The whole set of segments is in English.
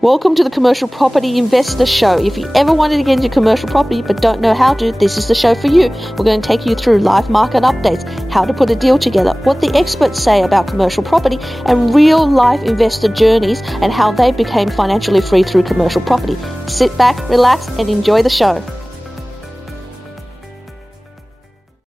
Welcome to the Commercial Property Investor Show. If you ever wanted to get into commercial property but don't know how to, this is the show for you. We're going to take you through live market updates, how to put a deal together, what the experts say about commercial property, and real life investor journeys and how they became financially free through commercial property. Sit back, relax, and enjoy the show.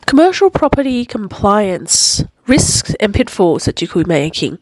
Commercial property compliance risks and pitfalls that you could be making.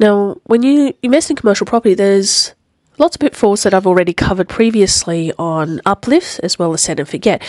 Now, when you invest in commercial property, there's lots of pitfalls that I've already covered previously on uplift as well as set and forget.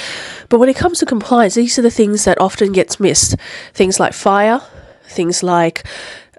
But when it comes to compliance, these are the things that often gets missed. Things like fire, things like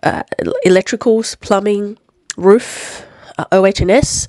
uh, electricals, plumbing, roof, uh, OH&S,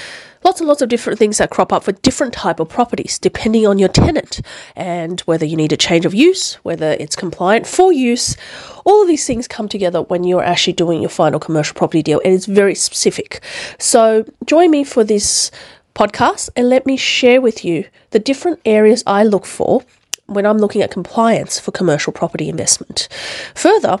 lots and lots of different things that crop up for different type of properties depending on your tenant and whether you need a change of use whether it's compliant for use. All of these things come together when you're actually doing your final commercial property deal and it's very specific. So join me for this podcast and let me share with you the different areas i look for when i'm looking at compliance for commercial property investment. Further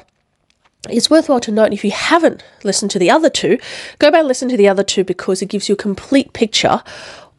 it's worthwhile to note if you haven't listened to the other two, go back and listen to the other two because it gives you a complete picture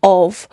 of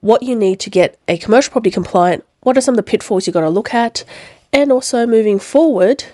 what you need to get a commercial property compliant, what are some of the pitfalls you've got to look at, and also moving forward,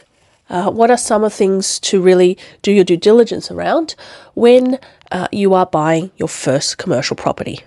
uh, what are some of the things to really do your due diligence around when uh, you are buying your first commercial property.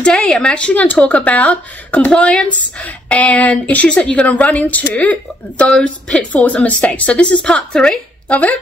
Today, I'm actually going to talk about compliance and issues that you're going to run into, those pitfalls and mistakes. So, this is part three of it.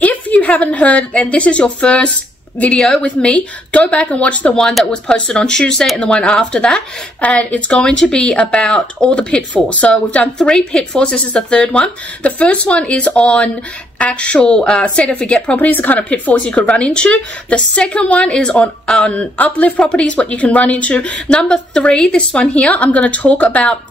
If you haven't heard, and this is your first video with me, go back and watch the one that was posted on Tuesday and the one after that. And it's going to be about all the pitfalls. So we've done three pitfalls. This is the third one. The first one is on actual uh, set and forget properties, the kind of pitfalls you could run into. The second one is on, on uplift properties, what you can run into. Number three, this one here, I'm going to talk about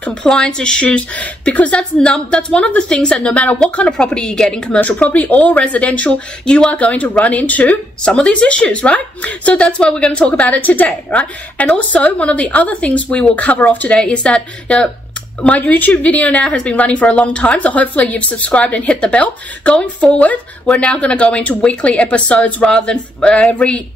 compliance issues because that's num- that's one of the things that no matter what kind of property you get in commercial property or residential, you are going to run into some of these issues, right? So that's why we're going to talk about it today, right? And also, one of the other things we will cover off today is that, you know, my YouTube video now has been running for a long time, so hopefully you've subscribed and hit the bell. Going forward, we're now going to go into weekly episodes rather than uh, every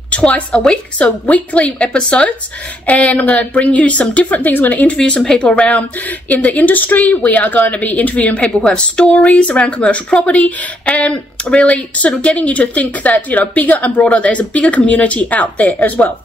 twice a week, so weekly episodes. And I'm going to bring you some different things. I'm going to interview some people around in the industry. We are going to be interviewing people who have stories around commercial property and really sort of getting you to think that, you know, bigger and broader, there's a bigger community out there as well.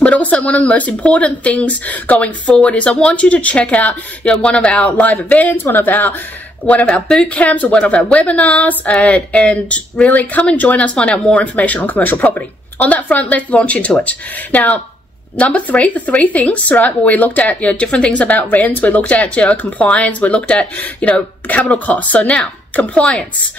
But also one of the most important things going forward is I want you to check out, you know, one of our live events, one of our one of our boot camps or one of our webinars and, and really come and join us, find out more information on commercial property. On that front, let's launch into it. Now, number three, the three things, right? Well, we looked at, you know, different things about rents. We looked at, you know, compliance. We looked at, you know, capital costs. So now, compliance.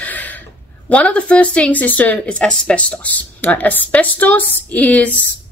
One of the first things is to, is asbestos, right? Asbestos is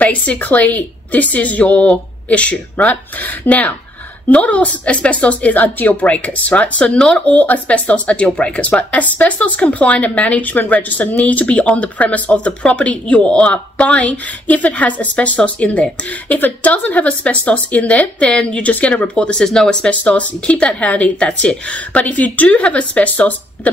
basically this is your issue, right? Now, not all asbestos is are deal breakers, right? So not all asbestos are deal breakers, but asbestos compliant and management register need to be on the premise of the property you are buying if it has asbestos in there. If it doesn't have asbestos in there, then you just get a report that says no asbestos. You keep that handy, that's it. But if you do have asbestos, the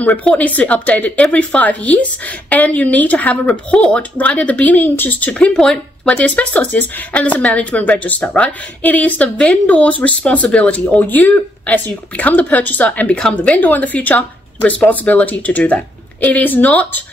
report needs to be updated every five years, and you need to have a report right at the beginning to, to pinpoint where the asbestos is, and there's a management register, right? It is the vendor's responsibility, or you, as you become the purchaser and become the vendor in the future, responsibility to do that. It is not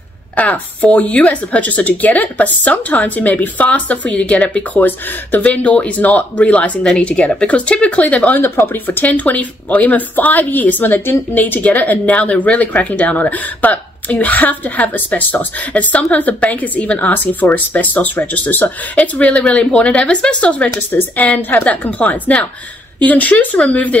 uh, for you as the purchaser to get it, but sometimes it may be faster for you to get it because the vendor is not realizing they need to get it. Because typically they've owned the property for 10, 20, or even five years when they didn't need to get it, and now they're really cracking down on it. But you have to have asbestos. And sometimes the bank is even asking for asbestos registers. So it's really, really important to have asbestos registers and have that compliance. Now, you can choose to remove the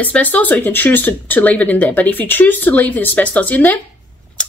asbestos or you can choose to, to leave it in there. But if you choose to leave the asbestos in there,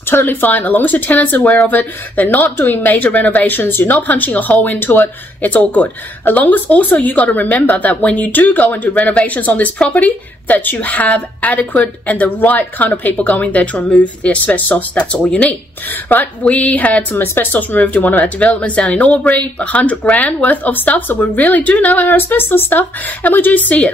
totally fine. As long as your tenants are aware of it they're not doing major renovations you're not punching a hole into it it's all good. As long as also you got to remember that when you do go and do renovations on this property that you have adequate and the right kind of people going there to remove the asbestos that's all you need. Right? We had some asbestos removed in one of our developments down in Albury 100 grand worth of stuff so we really do know our asbestos stuff and we do see it.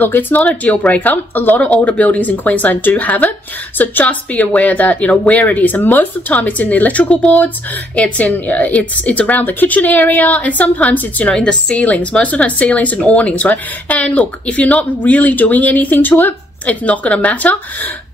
Look it's not a deal breaker. A lot of older buildings in Queensland do have it so just be aware that you know where it is. And most of the time it's in the electrical boards, it's in uh, it's it's around the kitchen area, and sometimes it's you know in the ceilings. Most of the time ceilings and awnings, right? And look, if you're not really doing anything to it, it's not going to matter.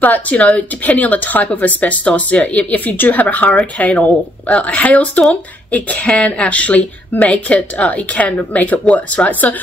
But you know, depending on the type of asbestos, if, if you do have a hurricane or a hailstorm, it can actually make it uh, it can make it worse, right? So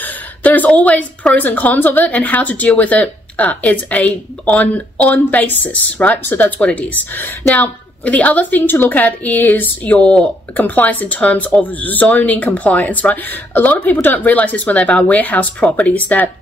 there's always pros and cons of it, and how to deal with it uh, is a on on basis, right? So that's what it is. Now, the other thing to look at is your compliance in terms of zoning compliance, right? A lot of people don't realize this when they buy warehouse properties that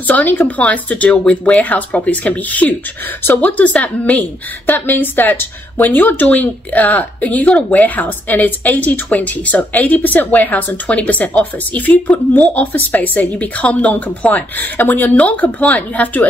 zoning compliance to deal with warehouse properties can be huge. So what does that mean? That means that when you're doing, uh, you got a warehouse and it's 80-20, so 80% warehouse and 20% office. If you put more office space there, you become non-compliant. And when you're non-compliant, you have to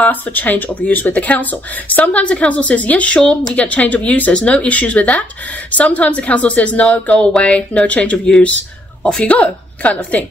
ask for change of use with the council. Sometimes the council says, yes, sure, you get change of use. There's no issues with that. Sometimes the council says, no, go away, no change of use, off you go, kind of thing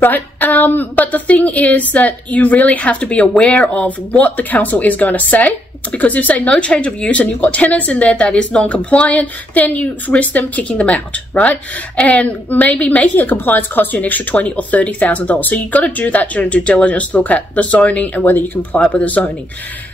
right? Um, but the thing is that you really have to be aware of what the council is going to say, because if say no change of use and you've got tenants in there that is non-compliant, then you risk them kicking them out, right? And maybe making a compliance cost you an extra twenty or thirty thousand dollars. So you've got to do that during due diligence to look at the zoning and whether you comply with the zoning.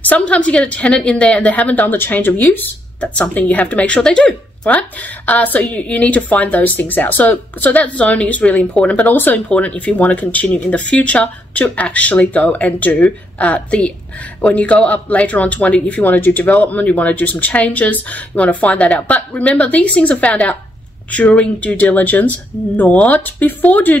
Sometimes you get a tenant in there and they haven't done the change of use. That's something you have to make sure they do right? Uh, so you, you need to find those things out. So so that zoning is really important, but also important if you want to continue in the future to actually go and do uh, the when you go up later on to to, if you want to do development, you want to do some changes, you want to find that out. But remember, these things are found out during due diligence, not before due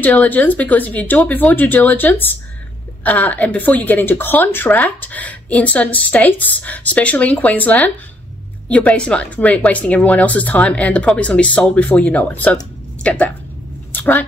diligence, because if you do it before due diligence. Uh, and before you get into contract in certain states, especially in Queensland, you're basically wasting everyone else's time and the property's going to be sold before you know it. So get that. Right?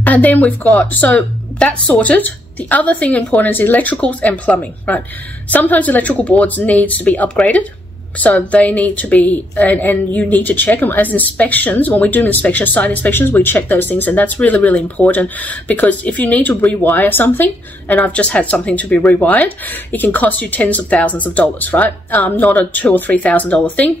And then we've got, so that's sorted. The other thing important is electricals and plumbing, right? Sometimes electrical boards needs to be upgraded so they need to be, and, and, you need to check them as inspections. When we do inspections, site inspections, we check those things, and that's really, really important because if you need to rewire something, and I've just had something to be rewired, it can cost you tens of thousands of dollars, right? Um, not a two or three thousand dollar thing,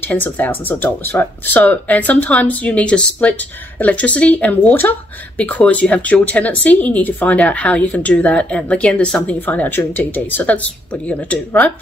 tens of thousands of dollars, right? So, and sometimes you need to split electricity and water because you have dual tenancy. You need to find out how you can do that, and again, there's something you find out during DD. So that's what you're going to do, right?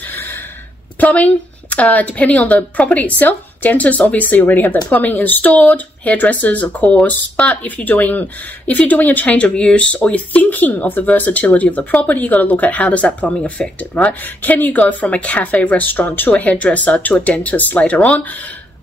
Plumbing, uh, depending on the property itself, dentists obviously already have their plumbing installed, hairdressers of course, but if you're doing if you're doing a change of use or you're thinking of the versatility of the property, you've got to look at how does that plumbing affect it, right? Can you go from a cafe restaurant to a hairdresser to a dentist later on?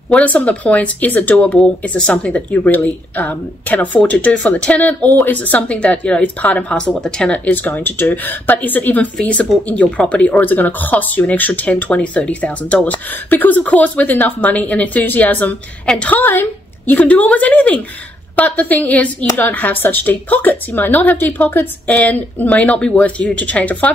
What are some of the points? Is it doable? Is it something that you really um, can afford to do for the tenant, or is it something that you know is part and parcel what the tenant is going to do? But is it even feasible in your property, or is it going to cost you an extra ten, twenty, thirty thousand dollars? Because of course, with enough money and enthusiasm and time, you can do almost anything. But the thing is, you don't have such deep pockets. You might not have deep pockets, and may not be worth you to change a five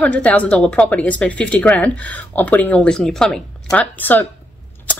hundred thousand dollar property and spend fifty grand on putting all this new plumbing, right? So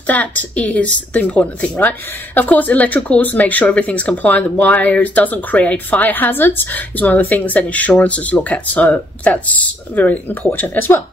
that is the important thing, right? Of course, electricals, make sure everything's compliant, the wires doesn't create fire hazards is one of the things that insurances look at. So that's very important as well.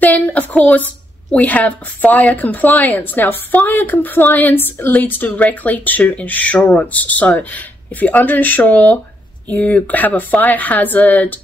Then, of course, we have fire compliance. Now, fire compliance leads directly to insurance. So if you underinsure, you have a fire hazard,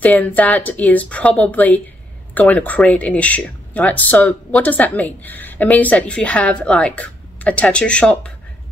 then that is probably going to create an issue. Right? So what does that mean? It means that if you have like a tattoo shop,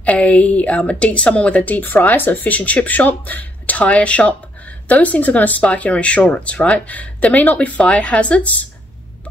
a, um, a deep someone with a deep fry, so fish and chip shop, a tire shop, those things are going to spike your insurance, right? There may not be fire hazards,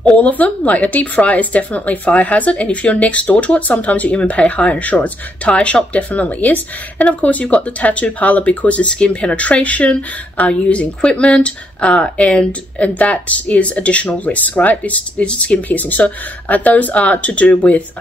all of them. Like a deep fry is definitely fire hazard, and if you're next door to it, sometimes you even pay higher insurance. Tire shop definitely is, and of course you've got the tattoo parlor because of skin penetration, uh, using equipment, uh, and and that is additional risk, right? It's, it's skin piercing. So uh, those are to do with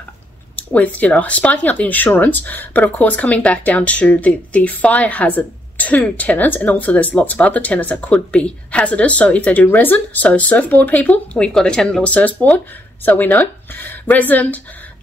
with you know spiking up the insurance, but of course coming back down to the the fire hazard to tenants, and also there's lots of other tenants that could be hazardous. So if they do resin, so surfboard people, we've got a tenant was surfboard, so we know resin.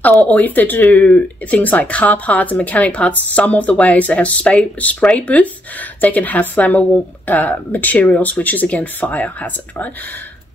Or, or, if they do things like car parts and mechanic parts, some of the ways they have spray, spray booth, they can have flammable uh, materials, which is again fire hazard, right?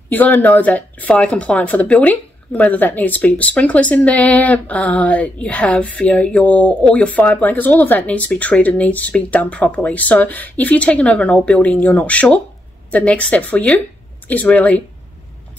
You've got to know that fire compliant for the building, whether that needs to be sprinklers in there, uh, you have you know your all your fire blankets, all of that needs to be treated, needs to be done properly. So if you're taking over an old building, you're not sure, the next step for you is really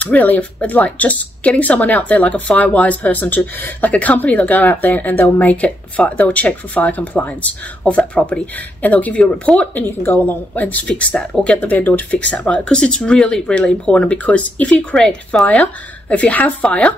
really like just getting someone out there like a firewise person to like a company they'll go out there and they'll make it they'll check for fire compliance of that property and they'll give you a report and you can go along and fix that or get the vendor to fix that right because it's really really important because if you create fire if you have fire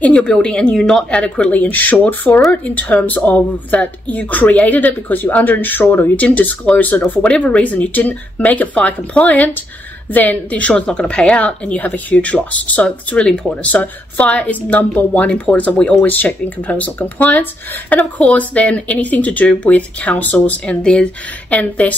in your building and you're not adequately insured for it in terms of that you created it because you underinsured or you didn't disclose it or for whatever reason you didn't make it fire compliant then the insurance is not going to pay out and you have a huge loss. So it's really important. So fire is number one importance and we always check in terms of compliance. And of course, then anything to do with councils and their and their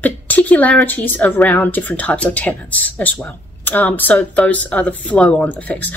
particularities around different types of tenants as well. Um, so those are the flow on effects.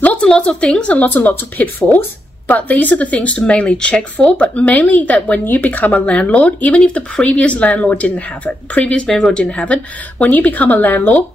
Lots and lots of things and lots and lots of pitfalls. But these are the things to mainly check for, but mainly that when you become a landlord, even if the previous landlord didn't have it, previous landlord didn't have it, when you become a landlord,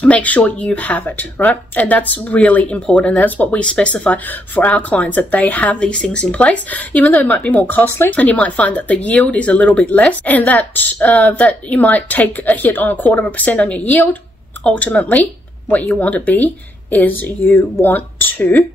make sure you have it, right? And that's really important. That's what we specify for our clients that they have these things in place, even though it might be more costly, and you might find that the yield is a little bit less, and that uh, that you might take a hit on a quarter of a percent on your yield. Ultimately, what you want to be is you want to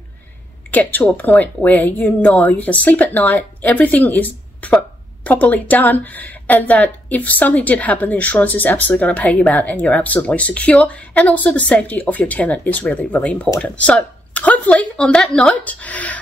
get to a point where you know you can sleep at night, everything is pro- properly done, and that if something did happen, the insurance is absolutely going to pay you out and you're absolutely secure. And also, the safety of your tenant is really, really important. So, hopefully, on that note,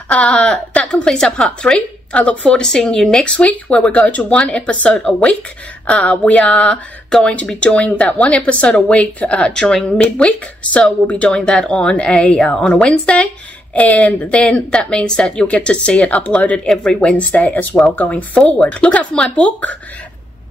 uh, that completes our part three. I look forward to seeing you next week where we go to one episode a week. Uh, we are going to be doing that one episode a week uh, during midweek. So we'll be doing that on a uh, on a Wednesday and then that means that you'll get to see it uploaded every Wednesday as well going forward. Look out for my book,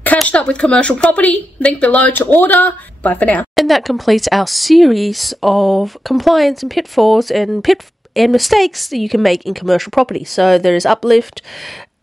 Cashed Up with Commercial Property, link below to order. Bye for now. And that completes our series of compliance and pitfalls and pit and mistakes that you can make in commercial property. So there is uplift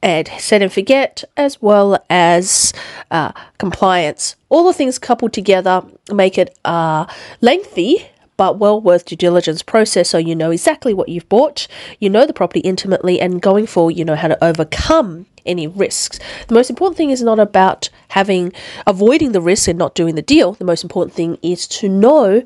and set and forget, as well as uh, compliance. All the things coupled together make it uh, lengthy but well worth due diligence process so you know exactly what you've bought, you know the property intimately, and going forward, you know how to overcome any risks. The most important thing is not about having avoiding the risk and not doing the deal. The most important thing is to know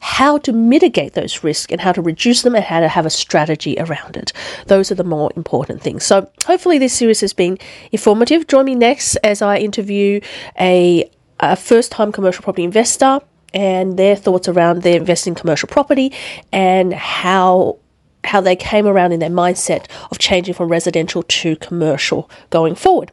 how to mitigate those risks and how to reduce them and how to have a strategy around it. Those are the more important things. So hopefully this series has been informative. Join me next as I interview a, a first time commercial property investor and their thoughts around their investing in commercial property and how how they came around in their mindset of changing from residential to commercial going forward.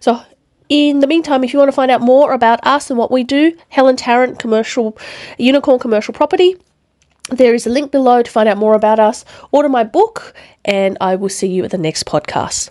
So in the meantime, if you want to find out more about us and what we do, Helen Tarrant Commercial Unicorn Commercial Property, there is a link below to find out more about us. Order my book, and I will see you at the next podcast.